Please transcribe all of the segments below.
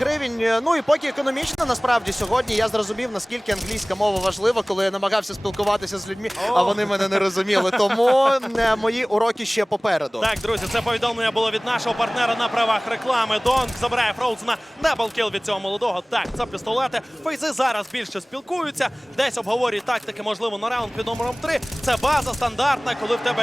Гривень, Е, ну і поки економічно, насправді сьогодні я зрозумів, наскільки англійська мова важлива, коли я намагався спілкуватися з людьми, а вони мене не розуміли. Тому е, мої уроки ще попереду. Так, друзі, це повідомлення було від нашого партнера на правах реклами. Донг забирає Фроузена. Даблкіл від цього молодого. Так, це пістолети. Фейзи зараз більше спілкуються. Десь обговорюють тактики, можливо, на раунд під номером 3. Це база стандартна, коли в тебе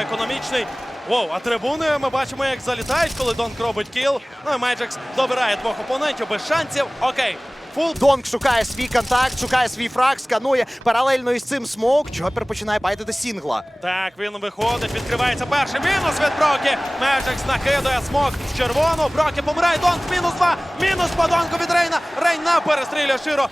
економічний. Воу, а трибуни ми бачимо, як залітають, коли Донк робить кіл. Ну і Меджикс добирає двох опонентів без шансів. Окей. Фул Донг шукає свій контакт, шукає свій фраг, сканує паралельно із цим смок. Чопер починає байтити сінгла. Так, він виходить, відкривається перший мінус від Брокі. Меджикс накидає смок в червону. Брокі помирає. Донг мінус два. Мінус по Донгу від Рейна. Рейна перестрілює широ.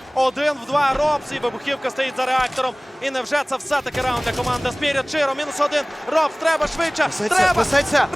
Один в два. Робс вибухівка стоїть за реактором. І невже це все-таки раунд для команди Спіріт? Широ, мінус один. Робс, треба швидше. Треба. несеться.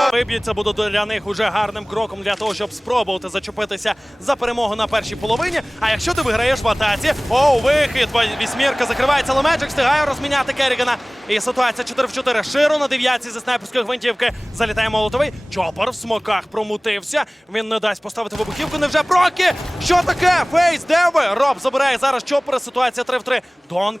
Виб'ється буде для них уже гарним кроком для того, щоб спробувати зачепитися за перемогу на першій половині. А якщо ти виграєш в атаці, оу, вихід, вісьмірка закривається, але Меджик встигає розміняти Керрігана. І ситуація 4 в 4. Широ на дев'ятці зі снайперської гвинтівки. Залітає молотовий. Чопор в смоках промутився. Він не дасть поставити вибухівку. Невже Брокі? Що таке? Фейс, де ви? Роб забирає зараз Чопора. Ситуація 3 в 3. Донг.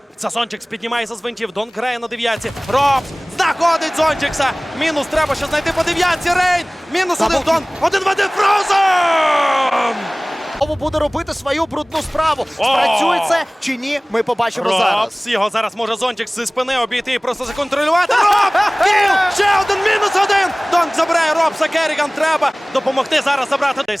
Сасончикс піднімається з винтів. Дон грає на дев'ятці. Робс знаходить Зончикса. Мінус треба ще знайти по дев'ятці. Рейн. Мінус один Дон. Один в один Фроузен! Знову буде робити свою брудну справу. Спрацює це чи ні? Ми побачимо зараз. Його зараз може Зончикс зі спини обійти і просто законтролювати. Роб! Кіл! Ще один мінус один! Дон забирає Робса. Керріган треба допомогти зараз забрати десь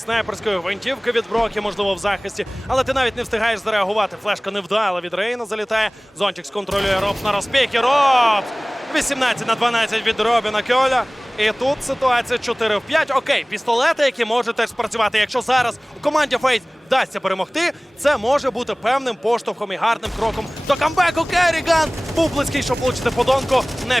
снайперської гвинтівки від Брокі, можливо, в захисті. Але ти навіть не встигаєш зреагувати. Флешка невдала від Рейна залітає. Зончикс контролює Робс на розпіки. Робс! 18 на 12 від Робіна Кьоля. І тут ситуація 4 в 5. Окей, пістолети, які можуть теж спрацювати. Якщо зараз у команді Фейс вдасться перемогти, це може бути певним поштовхом і гарним кроком до камбеку. Керріган був близький, щоб влучити подонку. Не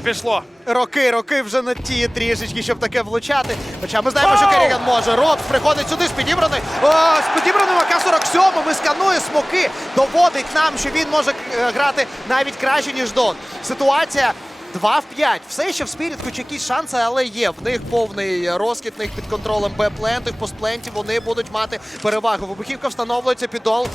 пішло. Роки, роки вже на ті трішечки, щоб таке влучати. Хоча ми знаємо, що Вау! Керріган може. Робс приходить сюди з підібраний. О, з підібраним АК-47 і сканує смоки. Доводить нам, що він може е, грати навіть краще, ніж Дон. Ситуація. 2 в 5. Все ще в Спіріт хоч якісь шанси, але є. В них повний розкид, в них під контролем Б-плентів, постплентів. Вони будуть мати перевагу. Вибухівка встановлюється під дол,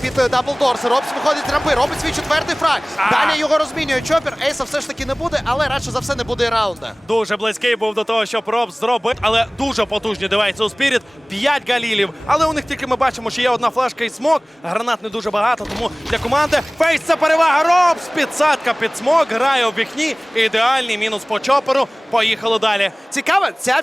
під е, даблдорс. Робс виходить з рампи, робить свій четвертий фраг. Далі його розмінює Чопір. Ейса все ж таки не буде, але радше за все не буде і раунда. Дуже близький був до того, щоб Робс зробив, але дуже потужні девайси у Спіріт. 5 галілів. Але у них тільки ми бачимо, що є одна флешка і смок. Гранат не дуже багато, тому для команди Фейс це перевага. Робс! Підсадка під смок, грає у вікні. Ідеальний мінус по чоперу. Поїхали далі. Цікаво, ця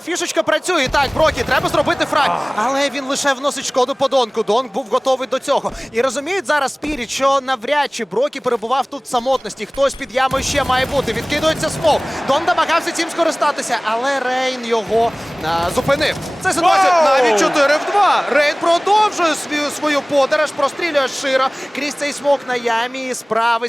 фішечка працює. І Так, Брокі, треба зробити фраг. Але він лише вносить шкоду по Донку. Донк був готовий до цього. І розуміють зараз Спіріт, що навряд чи Брокі перебував тут в самотності. Хтось під ямою ще має бути. Відкидується смок. Дон намагався цим скористатися, але Рейн його а, зупинив. Це ситуація навіть 4 в 2. Рейн продовжує свою, свою подорож, прострілює широ. Крізь цей смок на ямі. І справи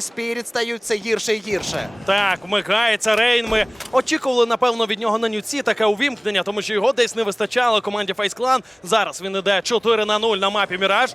Спіріт стають все гірше і гірше. Так, вмикається Рейн. Ми очікували, напевно, від нього на нюці таке увімкнення, тому що його десь не вистачало команді Фейс Клан. Зараз він іде 4 на 0 на мапі Міраж.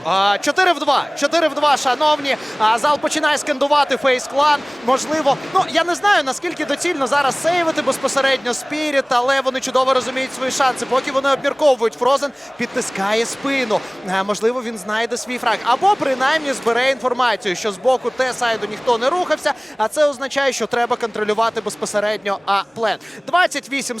А, 4 в 2. 4 в 2, шановні. Зал починає скандувати фейс клан. Можливо, ну я не знаю наскільки доцільно зараз сейвити безпосередньо Спіріт, але вони чудово розуміють свої шанси. Поки вони обмірковують, Фрозен підтискає спину. Можливо, він знайде свій фраг. Або принаймні збере інформацію, що з боку Т-сайду ніхто не рухався. А це означає, що треба контролювати безпосередньо А-плен. 28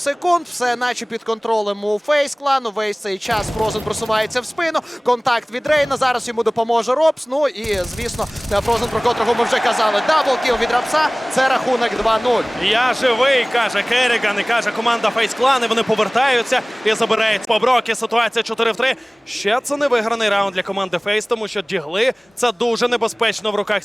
секунд, все наче під контролем у фейс клану. Весь цей час Фрозен просувається в спину. Контакт від Рейна. Зараз йому допоможе Робс. Ну і звісно, Фрозен, про котрого ми вже казали. Даблкіл від Рапса. Це рахунок 2-0. Я живий, каже Керріган, і каже команда Фейс Клан. І вони повертаються і забирають по Брокі. Ситуація 4 в 3. Ще це не виграний раунд для команди Фейс, тому що дігли це дуже небезпечно в руках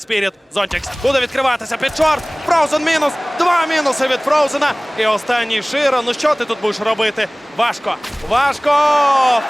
Спіріт. Зонтікс буде відкриватися під чорт. Фроузен мінус. Два мінуси від Фроузена. І останній Широ. Ну що ти тут будеш робити? Важко. Важко!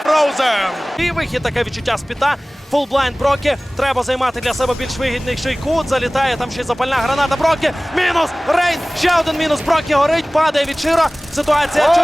Фроузен! І вихід таке відчуття з піта. Фулблайнд Брокі. Треба займати для себе більш вигідний шейкут. Залітає там ще й запальна граната. Брокі. Мінус. Рейн. Ще один мінус. Брокі горить. Падає від Широ. Ситуація 4.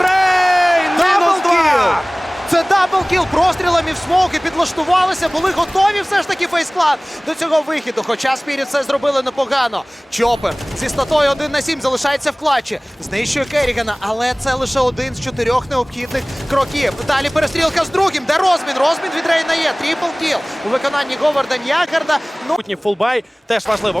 Рейн. Мінус 2. Це Даблкіл прострілами в смоуки підлаштувалися, були готові все ж таки фейсклан до цього вихіду. Хоча Спіріт це зробили непогано. Чопер зі статою 1 на 7 залишається в клатчі. Знищує Керрігана, але це лише один з чотирьох необхідних кроків. Далі перестрілка з другим. Де розмін? Розмін від Рейна є. Тріпл кіл у виконанні Говарда Някарда. Ну фулбай теж важливо.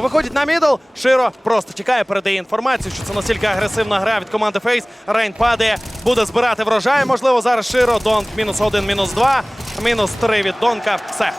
Виходить на мідл. Широ просто чекає, передає інформацію, що це настільки агресивна гра від команди Фейс. Рейн падає, буде збирати врожай. Можливо, зараз Широ. Донк мінус один, мінус два, мінус три від Донка. Все.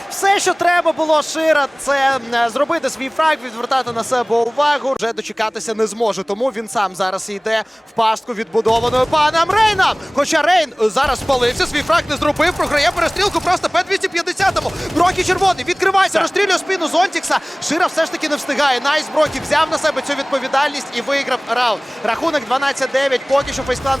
Все, що треба було Шира, це е, зробити свій фраг, відвертати на себе увагу. Вже дочекатися не зможе. Тому він сам зараз йде в пастку відбудованою паном Рейном. Хоча Рейн е, зараз спалився, свій фраг не зробив, програє перестрілку просто П-250. Великий червоний. Відкривайся, розстрілює спину Зонтікса. Шира все ж таки не встигає. Найс Броків взяв на себе цю відповідальність і виграв раунд. Рахунок 12-9. Поки що Фейсклан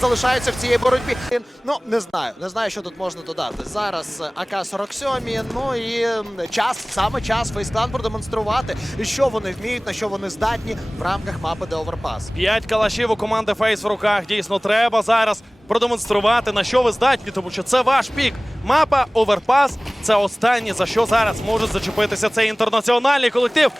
залишається в цій боротьбі. Ну, не знаю. Не знаю, що тут можна додати. Зараз е, АК-47. Ну і час, саме час Фейсклан продемонструвати, що вони вміють, на що вони здатні в рамках мапи де оверпас. П'ять калашів у команди Фейс в руках. Дійсно, треба зараз продемонструвати, на що ви здатні, тому що це ваш пік. Мапа Оверпас це останнє, за що зараз може зачепитися цей інтернаціональний колектив.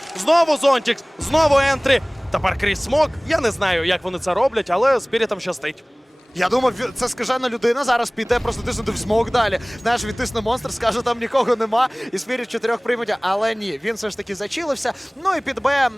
Знову Зонтікс, знову Ентрі. Тепер крізь смок. Я не знаю, як вони це роблять, але спірітам щастить. Я думав, це скажена людина зараз піде просто тиснути в смок далі. Знаєш, відтисне монстр, скаже, там нікого нема, і Спіріт чотирьох приймуть, але ні, він все ж таки зачилився. Ну і під Б, е,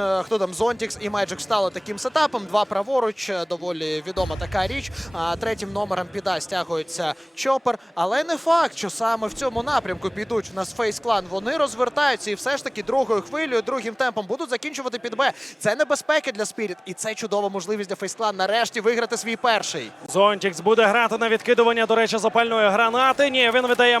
хто там, Зонтікс і Magic стали таким сетапом. Два праворуч, е, доволі відома така річ. А третім номером піда стягується Чопер. Але не факт, що саме в цьому напрямку підуть в нас Фейс Клан. Вони розвертаються і все ж таки другою хвилею, другим темпом будуть закінчувати під Б. Це небезпеки для Спіріт, і це чудова можливість для Фейс Клан нарешті виграти свій перший. Зонтікс буде грати на відкидування, до речі, запальної гранати. Ні, він видає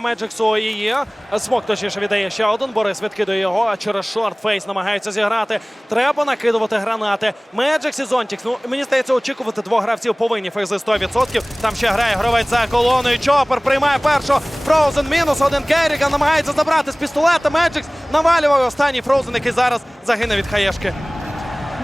Меджиксу її. Смок точніше віддає ще один. Борис відкидує його, а через шорт фейс намагається зіграти. Треба накидувати гранати. Меджикс і Зонтікс. Ну, мені здається, очікувати двох гравців повинні фейзи 100%. Там ще грає гравець за колоною. Чопер приймає першого. Фроузен мінус один Керріган намагається забрати з пістолета. Меджикс навалював останній Фроузен, який зараз загине від хаєшки.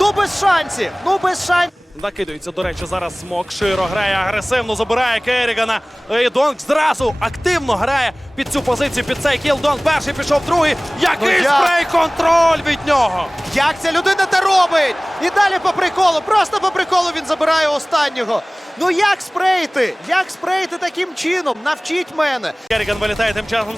Ну без шансів! Ну без шансів! Накидується, до речі, зараз смок широ грає агресивно, забирає Керігана. І Донк зразу активно грає під цю позицію, під цей кіл. Донг перший пішов, другий. Який Ну, спрей контроль від нього. Як ця людина це робить? І далі по приколу, просто по приколу він забирає останнього. Ну як спрейти? Як спрейти таким чином? Навчіть мене. Керріган вилітає, тим часом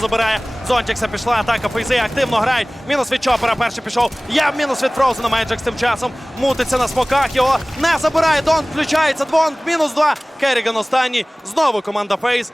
забирає. Зонтікса пішла атака. Фейзи активно грають. Мінус від Чопера. Перший пішов. Я мінус від Фроузена. Меджикс тим часом мутиться на смоках. Його не забирає. Донк включається. Двонк. Мінус два. Керріган останній. Знову команда Фейс.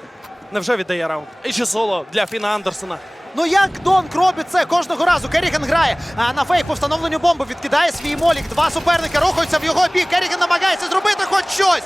Невже віддає раунд? І ще соло для Фіна Андерсона. Ну як Донк робить це кожного разу? Керріган грає а на фейк по встановленню бомби відкидає свій молік. Два суперника рухаються в його бік. Керріган намагається зробити хоч щось.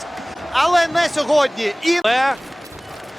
Але не сьогодні. І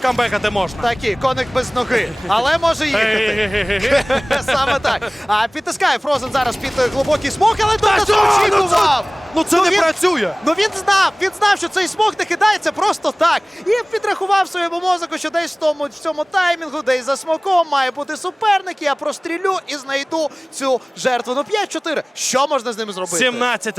камбекати можна. такий коник без ноги. Але може їхати. Саме так. А підтискає Фрозен зараз під е, глибокий смок, але це Ну очікував. Ну це не працює. Ну він знав, він знав, що цей смок не кидається просто так. І підрахував своєму мозку, що десь в тому в цьому таймінгу, десь за смоком має бути суперник. Я прострілю і знайду цю жертву. Ну 5-4. Що можна з ними зробити? 17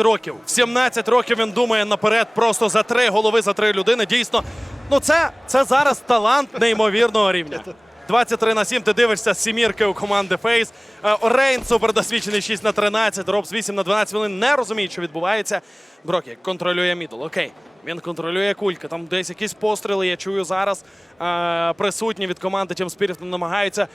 років. В 17 років він думає наперед просто за три голови, за три людини. Дійсно, ну це, це зараз талант неймовірного рівня. 23 на 7 ти дивишся з сімірки у команди Фейс. Е, Рейн супердосвідчений 6 на 13, Робс 8 на 12. Вони не розуміють, що відбувається. Брокі контролює мідл. Окей. Він контролює кулька. Там десь якісь постріли, я чую зараз. Е, присутні від команди Team Spirit намагаються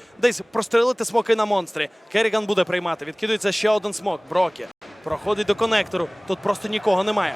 десь прострелити смоки на монстрі. Керріган буде приймати. Відкидується ще один смок. Брокі. Проходить до конектору. Тут просто нікого немає.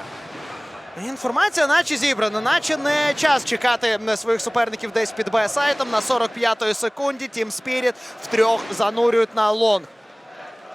Інформація, наче зібрана, наче не час чекати своїх суперників десь під Б-сайтом. На 45-ї секунді Тім Спіріт втрьох занурюють на лонг.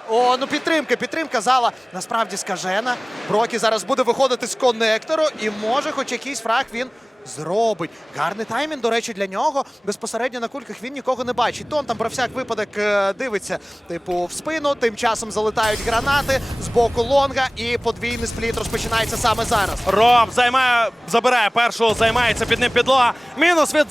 О, ну підтримка, підтримка зала насправді скажена. Брокі зараз буде виходити з коннектору і може хоч якийсь фраг він зробить. Гарний таймінг, до речі, для нього. Безпосередньо на кульках він нікого не бачить. Тон там про всяк випадок е, дивиться, типу, в спину. Тим часом залетають гранати з боку лонга, і подвійний спліт розпочинається саме зараз. Роб займає, забирає першого, займається під ним підлога. Мінус від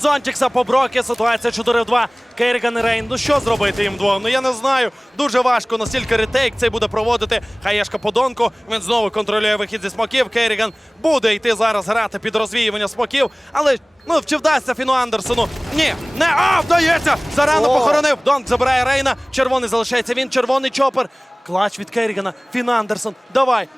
Зонтікса по Брокі. Ситуація 4-2. Керріган і Рейн. Ну що зробити їм двом? Ну я не знаю. Дуже важко настільки ретейк цей буде проводити. Хаєшка по донку. Він знову контролює вихід зі смоків. Керріган буде йти зараз грати під розвіювання смоків. Але Ну, чи вдасться Фіну Андерсону? Ні, не а, вдається! Зарано О. похоронив. Донк забирає Рейна. Червоний залишається він, червоний чопер. Клач від Керрігана. Фін Андерсон. Давай,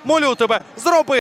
молю тебе, зроби.